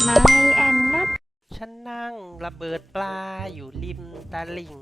ไม่แอนนัทฉันนั่งระเบิดปลาอยู่ริมตาลิ่ง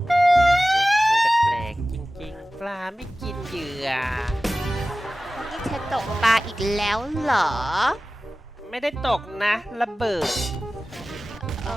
แปลกๆจริงๆ ปลาไม่กินเหยื่อ นี่เธอตกปลาอีกแล้วเหรอ ไม่ได้ตกนะ ระเบิด เอ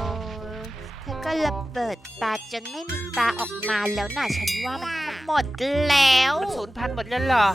อเธอก็ระเบิดปลาจนไม่มีปลาออกมาแล้วน่ะฉันว่ามันคงหมดแล้ว มันสูญพันธุ์หมดแล้วเหรอ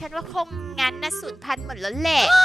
ฉันว่าคงงั้นนะสูญพันธุ์หมดแล้วแหละโอ้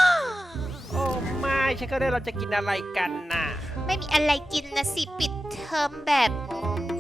ไม่ฉันก็ได้เราจะกินอะไรกันน่ะ ไม่มีอะไรกินนะสิปิดเทอมแบบ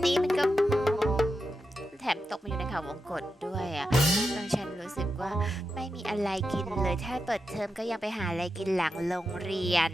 นี้มันก็ แถมตกมาอยู่ในข่าววงกฏด้วยอะ่ะจนฉันรู้สึกว่าไม่มีอะไรกินเลยถ้าเปิดเทอมก็ยังไปหาอะไรกินหลังโรงเรียน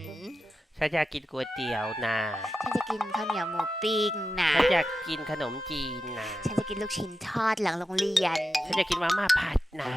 ฉันอยากกินก๋วยเตี๋ยวนะฉันจะกินข้าวเหนียวหมูปิ้งนะฉันอยากกินขนมจีนนะฉันจะกินลูกชิ้นทอดหลังโรงเรียน ฉันอยากกินมาม่าผัดนะ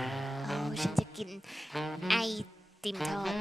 โอ้ฉันจะกินไอ ติมทอด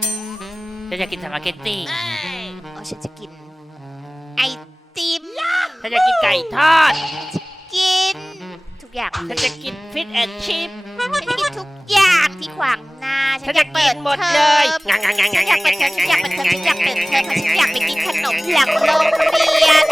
ฉันอยากกินสปาเกตตี้โอ้ฉันจะกิน ไอติมฉันอยากกินไก่ทอด กิน ทุกอย่างฉันจะกินฟิตแอนชิพฉันจะกินทุกอย่างที่ขวางหน้าฉันจะกินหมดเลยฉันอยากเปิดเทอมฉันอยากเปิดเทอมฉันอยากเปิดเทอมฉันอยากไปกินขนมหลังโรงเรียน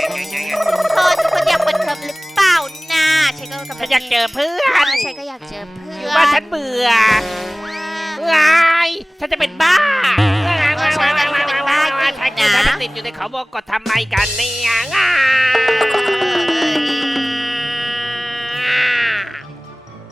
ทุกคนทุกคนอยากเปิดเทอมหรือเปล่านะฉันก็กำลังฉันอยากเจอเพื่อนฉันก็อยากเจอเพื่อนอยู่บ้านฉันเบื่อ วายฉันจะเป็นบ้าฉันก็ฉันติดอยู่ในเขาบอกกดทำไมกันเนี่ยง่า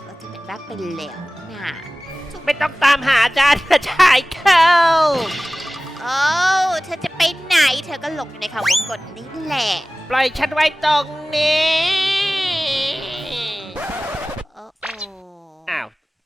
เราจะเป็นบ้าไปแล้วน่ะไม่ต้องตามหาอาจารย์ชายเข้าโอ้เธอจะไปไหน เธอก็หลงอยู่ในเขาวงกตนี้แหละ ปล่อยฉันไว้ตรงนี้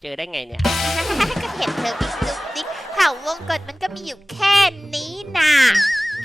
เจอได้ไงเนี่ย ก็เห็นเธอบิ๊กดุ๊กดิ๊กเขาวงกตมันก็มีอยู่แค่นี้น่ะ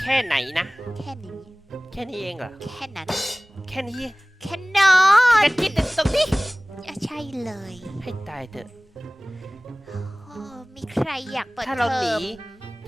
แค่ไหนนะ แค่นี้ แค่นี้เองเหรอ แค่นั้น แค่นี้แค่นอนกระจิตตรงนี้อะใช่เลย ให้ตายเถอะ โอ้มีใครอยากเปิดถ้าเราหนีทอม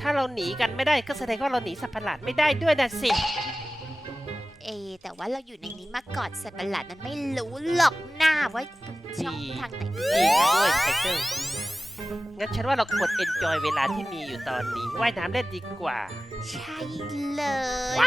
ถ้าเราหนีกันไม่ได้ก็แสดงว่าเราหนีสัตว์ประหลาดไม่ได้ด้วยนะสิ เอ แต่ว่าเราอยู่ในนี้มาก่อนสัตว์ประหลาดมันไม่รู้หรอกหน้าว่า ช่องดีทางไหนจริงด้วยไทเกอร์งั้นฉันว่าเราควรเอนจอยเวลาที่มีอยู่ตอนนี้ว่ายน้ำเล่นดีกว่า ใช่เลย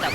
แต่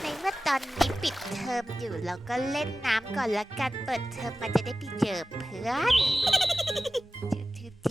ในเมื่อตอนนี้ปิดเทอมอยู่เราก็เล่นน้ำก่อนละกันเปิดเทอมมันจะได้ไปเจอเพื่อน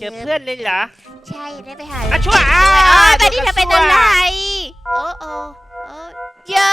เจอเพื่อนเลยเหรอ ใช่ได้ไปหาอะชั่วเออ้าอวตอนนี้เธอเป็นอะไรโอ้โอ้โอ้เย้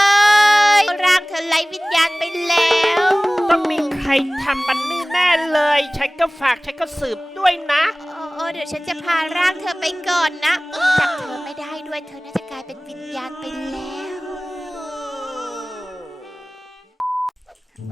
ยร่างเธอไร้วิญญาณไปแล้ว ต้องมีใครทำบันนี่แน่เลย ฉันก็ฝากฉันก็สืบด้วยนะ โอ้โอ้เดี๋ยวฉันจะพาร่างเธอไปก่อนนะจับเธอไม่ได้ด้วยเธอน่าจะกลายเป็นวิญญาณไปแล้ว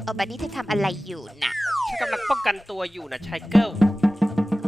โอ้บันนี่เธอทำอะไรอยู่น่ะฉันกำลังป้องกันตัวอยู่นะชายเกิล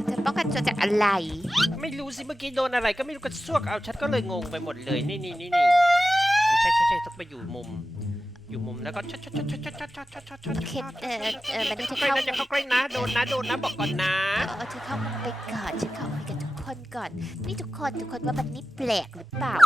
เธอป้องกันตัวจากอะไร ไม่รู้สิเมื่อกี้โดนอะไรก็ไม่รู้กระซวกเอาฉันก็เลยงงไปหมดเลยนี่นี่นี่นี่ใช่ใช่ใช่ต้องไปอยู่มุม อยู่มุมแล้วก็ช็อตช็อตช็อตช็อตช็อตช็อตช็อตช็อตช็อตเคเออเออบันนี่เธอใกล้เข้านะจะเข้าใกล้นะโดนนะโดนนะบอกก่อนนะเออเธอเข้าไปก่อนฉันเข้าคุยกับทุกคนก่อนนี่ทุกคนทุกคนว่าบันนี่แปลกหรือเปล่า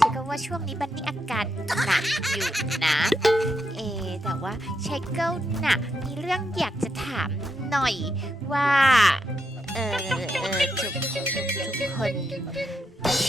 ฉันก็ว่าช่วงนี้บันนี่อาการหนักอยู่นะ เอแต่ว่าชายเกิลน่ะมีเรื่องอยากจะถามหน่อยว่าเออเออทุกทุกทุก คน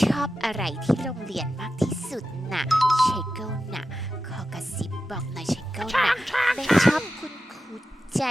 ชอบอะไรที่โรงเรียนมากที่สุดน่ะชายเกิลน่ะขอกระซิบบอกหน่อยชายเกิลน่ะไม่ชอบคุณครูใจ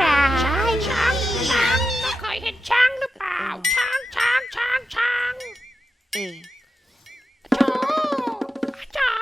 ร้ายช้างช้างเราเคยเห็นช้างหรือเปล่า ช้างช้างช้างช้างเออโจ้จ้า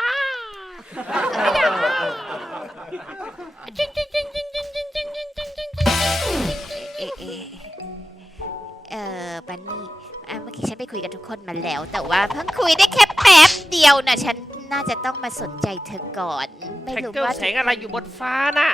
คุยกับทุกคนมาแล้ว แต่ว่าเพิ่งคุยได้แค่แป๊บเดียวนะฉันน่าจะต้องมาสนใจเธอก่อน ไม่ไทรู้เกิลว่าแสงอะไรอยู่บนฟ้าน่ะ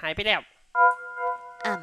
หายไปแล้วอืม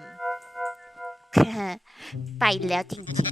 ไปแล้วจริง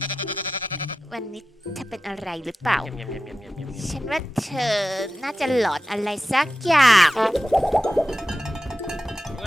ๆ วันนี้เธอเป็นอะไรหรือเปล่ายำยำยำยำยำยำฉันว่าเธอน่าจะหลอนอะไรสักอย่าง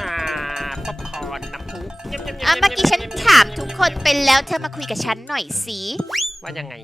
อ่าป๊อปคอร์นน้ำพุยำยำยำอะเมื่อกี้ฉันถามทุกคนไปแล้วเธอมาคุยกับฉันหน่อยสิ ว่ายังไง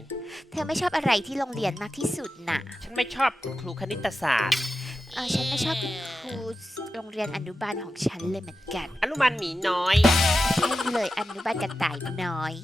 เธอไม่ชอบอะไรที่โรงเรียนมากที่สุดน่ะฉันไม่ชอบครูคณิตศาสตร์เออฉันไม่ชอบคุณครูโรงเรียนอนุบาลของฉันเลยเหมือนกันอนุบาลหมีน้อย ใช่เลยอนุบาลกระต่ายน้อย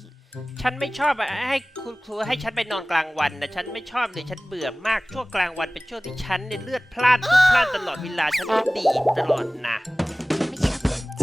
ฉันไม่ชอบอะให้คุณครูให้ฉันไปนอนกลางวันนะฉันไม่ชอบเลยฉันเบื่อมากช่วงกลางวันเป็นช่วงที่ฉันเนี่ยเลือดพล่านพลุกพล่านตลอดเวลาฉันต้องดีดตลอดนะไม่ชอบคน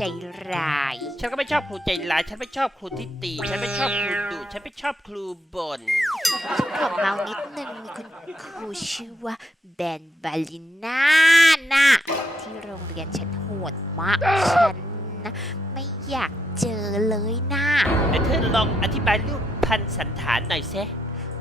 ใจร้าย ฉันก็ไม่ชอบครูใจร้าย ฉันไม่ชอบครูที่ตี ฉันไม่ชอบครูดุ ฉันไม่ชอบครูบ่นขอเมานิดนึงมีคุณครูชื่อว่าแบนบาลิน่าน่ะที่โรงเรียนฉันโหดมาก ฉันนะไม่อยากเจอเลยน่ะแต่เธอลองอธิบายรูปพันสันฐานหน่อยเซ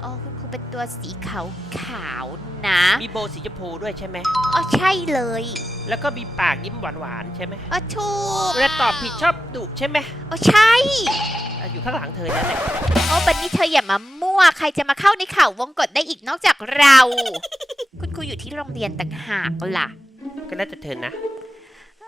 อ๋อคุณครูเป็นตัวสีขาวขาวๆนะ มีโบสีชมพูด้วยใช่ไหมอ๋อใช่เลย แล้วก็มีปากยิ้มหวานๆใช่ไหมอ๋อถูกเวลาตอบผิดชอบดุใช่ไหมอ๋อใช่ อะอยู่ข้างหลังเธอนั่นแหละโอ้บันนี้เธออย่ามามั่ว ใครจะมาเข้าในข่าววงกฏได้อีกนอกจากเรา คุณครูอยู่ที่โรงเรียนต่างหากล่ะ ก็แล้วแต่เธอนะ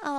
โอ้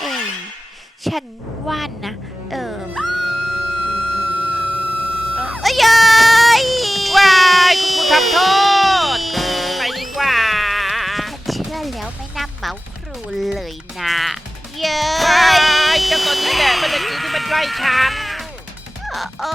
เอ้ยฉันว่านะ เออเอ เลยนะ เย้ว้ายยเจ้าตัวนี้แหละมันจะคือที่มันไล่ฉันโอ้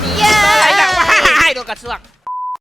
หนีเย้อะไรล่ะว้ายโดนกระซวก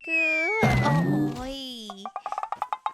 คือโอ้ย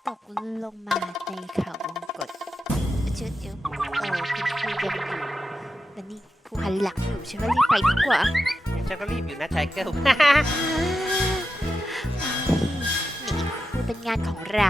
ตกลงมาในข่าววงกฏเจ้าเจ้าโอ้คุณครูยังอยู่แล้วนี่ครูหันหลังอยู่ฉันว่ารีบไปดีกว่าฉันก็รีบอยู่นะชายเกิลนี่ครูเป็นงานของเรา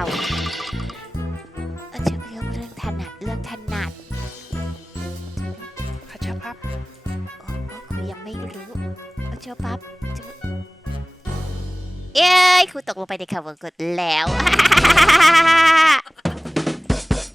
ย้ยครูตกลงไปในข่าววงกฏแล้ว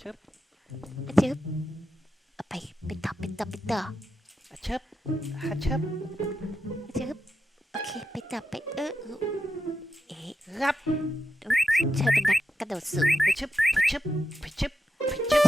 ชึบจึ๊บเอาไปไปต่อไปต่อไปต่ออะเชิบฮัเชิบจึ๊บโอเคไปต่อไปเออเออเอ๊ะรับเธอเป็นนักกระโดดสูงไปชึบไปชึบไปชึบไปชึบ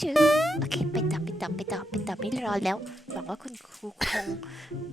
จึ๊บโอเคไปต่อไปต่อไปต่อไปต่อไม่รอแล้วหวังว่าคุณครูคง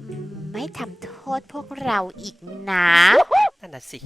อืมไม่ทำโทษพวกเราอีกนะ นั่นน่ะสิ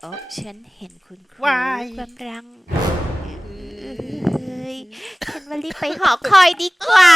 โอ้ฉันเห็นคุณครูวายกำลังเอ้ยฉันว่ารีบไปหอคอยดีกว่า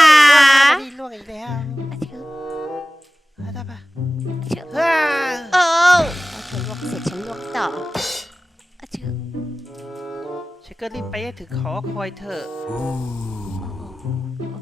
ไม่ได้ล่วงอีกแล้วอะจึ๊บเอาได้ปะจึ๊บว้าโอ้เอาเธอลวกเสร็จฉันลวกต่ออะจึ๊บฉันก็รีบไปให้ถึงขอคอยเถอะโอ้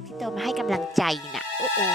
พี่โตมาให้กำลังใจน่ะ โอ้โอ้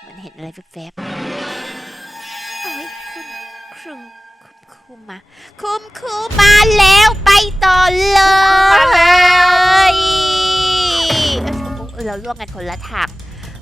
เหมันเห็นอะไรแวบๆโอ้ยคุณค รูคุณครูมาคุณครูมาแล้วไปต่อเลยมาแล้วเอ้ยเอ้ยเอ้ยเราล่วงกันคนละทาง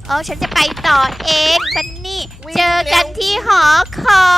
เออฉันจะไปต่อเองบันนี่วิ่งเจอกันเร็ว ที่หอคอ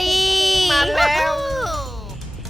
ยมาแล้ว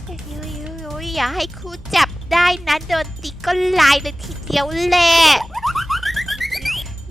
โอ้ยโอ้ยโอ้ยอย่าให้ครูจับได้นะโดนตีก็ลายเลยทีเดียวแหละ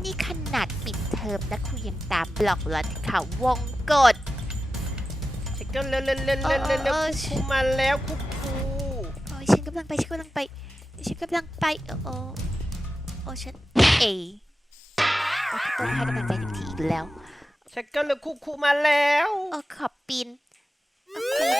นี่ขนาดปิดเทอมนะครูยังตามหลอกหลอนเขาวงกฎ ฉันก็เร็วเร็วเร็วเร็วเร็วเร็วคุกมาแล้วคุกคูโอ้ยฉันกำลังไปฉันกำลังไปฉันกำลังไปโอ้โอ้โอ้ฉันเอโอ้พี่ต้นให้กำลังใจทุกทีอีกแล้วฉันก็เลยคุกคูมาแล้วโอ้ขอบปีนปีน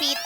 ปีน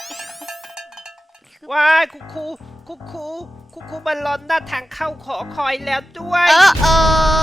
ว้ายคุกคูคุกคูคุกคูมันร้อนหน้าทางเข้าขอคอยแล้วด้วยเออเอ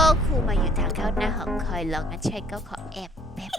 อคูมาอยู่ทางเข้าหน้าหอคอยแล้วงั้นใช่ก็ขอแอบแบบ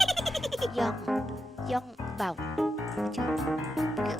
ย่อง ย่องเบา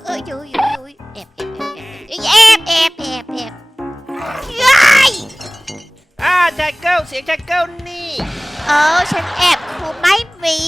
เอออยู่อยู่อยู่แอบแอบแอบแอบแอบแอบแอบเฮ้ยอ่าชายเกิลเสียงชายเกิลนี่เออฉันแอบครูไม่มี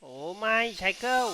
โอ้ไม่ชายเกิล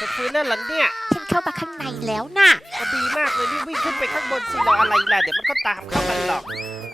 จะฟื้นแล้วเหรอเนี่ยฉันเข้ามาข้างในแล้วน่ะก็ดีมากเลยรีบวิ่งขึ้นไปข้างบนสิรออะไรล่ะเดี๋ยวมันก็ตามเข้ามาหรอก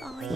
โอ้ย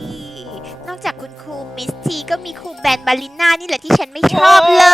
นอกจากคุณครูมิสทีก็มีครูแบนบาลิน่านี่แหละที่ฉันไม่ชอบเล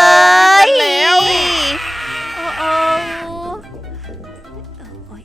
ยโอ้ยแล้ว โอ้โอ้โอ้ย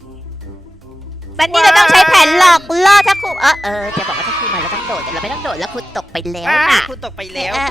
วันนี้เราต้องใช้แผนหลอกล่อถ้าครูเออเออจะบอกว่าถ้าครูมาเราต้องโดดแต่เราไม่ต้องโดดแล้วครูตกไปแล้วอ่าน่ะ คุณตกไปแล้วอ่า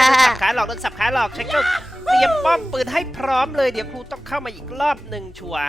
โดนสับขาหลอกโดนสับขาหลอกชายเกิลเตรียมป้อมปืนให้พร้อมเลยเดี๋ยวครูต้องเข้ามาอีกรอบหนึ่งชัวร์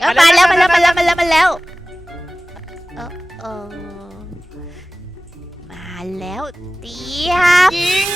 เออมาแล้วมาแล้วมาแล้วมาแล้วมาแล้วเออเออมา แล้วเตียบยิง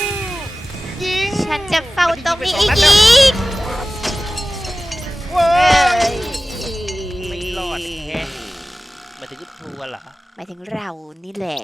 ยิงฉันจะเฝ้าตรงนี้อีกเว้เอ้ยยไม่รอดแฮะมาถึงครูอะเหรอหมายถึงเรานี่แหละ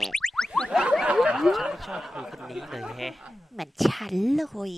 ฉันไม่ชอบครูคนนี้เลยแฮะเหมือนฉันเลย